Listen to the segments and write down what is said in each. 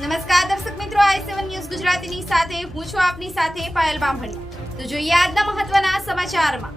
નમસ્કાર દર્શક મિત્રો, આઈ સેવન ન્યૂઝ ગુજરાતીની સાથે, હું છું આપની સાથે પાયલ બામણી. તો જોઈએ આજના મહત્વના સમાચારમાં.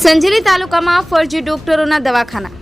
સંજેલી તાલુકામાં ફરજી ડોક્ટરોના દવાખાના.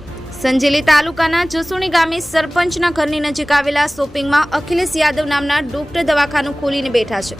સંજેલી તાલુકાના જસુણી ગામે સરપંચના ઘરની નજીક આવેલા શોપિંગમાં અખિલેશ યાદવ નામના ડોક્ટર દવાખાનું ખોલીને બેઠા છે.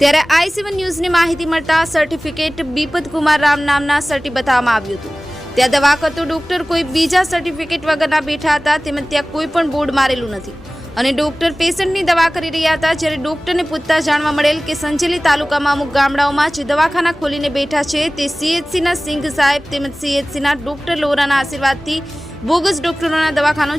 ત્યારે આઈ સેવન ન્યૂઝની માહિતી મળતા સર્ટિફિકેટ બીપત કુમાર રામ નામના સર્ટી બતાવવામાં આવ્યું હતું. ત્યાં દવા કરતો ડોક્ટર કોઈ બીજા સર્ટિફિકેટ વગરના બેઠા હતા, તેમજ ત્યાં કોઈ પણ બોર્ડ મારેલું નથી. અને ડોક્ટર પેશન્ટની દવા કરી રહ્યા હતા, જ્યારે ડોક્ટરને પૂછતા જાણવા મળેલ કે સંજેલી તાલુકામાં અમુક ગામડાઓમાં જે દવાખાના ખોલીને બેઠા છે, તે સીએચસીના સિંઘ સાહેબ તેમજ સીએચસીના ડોક્ટર લોરાના આશીર્વાદથી બોગસ ડોક્ટરોના દવાખાનો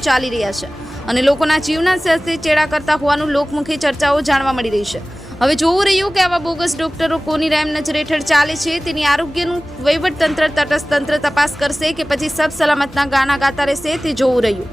ચાલી રહ્યા છે અને લોકોના જીવના સાથે ચેડા કરતા હોવાનું લોકમુખી ચર્ચાઓ જાણવા મળી રહી છે. હવે જોવું રહ્યું કે આવા બોગસ ડોક્ટરો કોની રેમ નજર હેઠળ ચાલે છે, તેની આરોગ્યનું વહીવટતંત્ર તટસ્થ તંત્ર તપાસ કરશે કે પછી સબ સલામતના ગાના ગાતા રહેશે તે જોવું રહ્યું.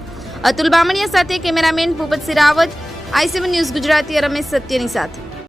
અતુલ બામણીયા સાથે cameraman Bhupat Siravat I news Gujarati, Ramesh સત્યની સાથે.